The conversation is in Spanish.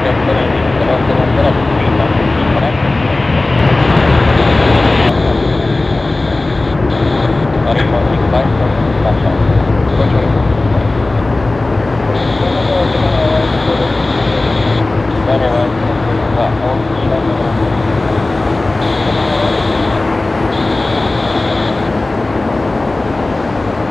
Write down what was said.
Gracias.